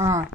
А.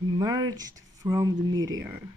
Emerged from the meteor.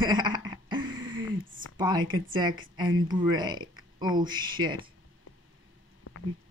Spike attack and break. Oh shit.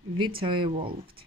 Vita evolved.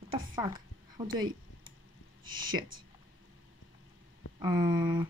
What the fuck? How do I... Shit. Uh...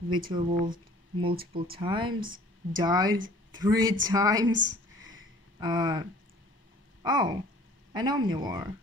Vita evolved multiple times. Died three times. Uh... Oh, an omnivore.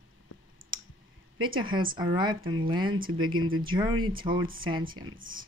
Vita has arrived on land to begin the journey towards sentience.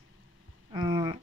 Uh,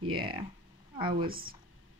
yeah, I was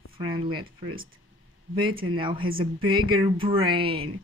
friendly at first. Vita now has a bigger brain.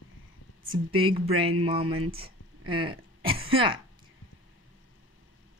It's a big brain moment. Uh,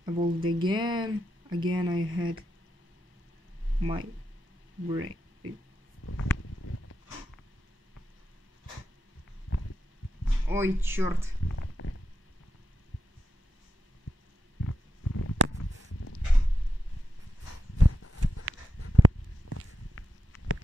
evolved again. Again, I had my brain. Ой, черт.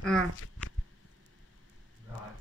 А, Да,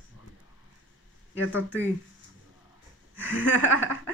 это ты.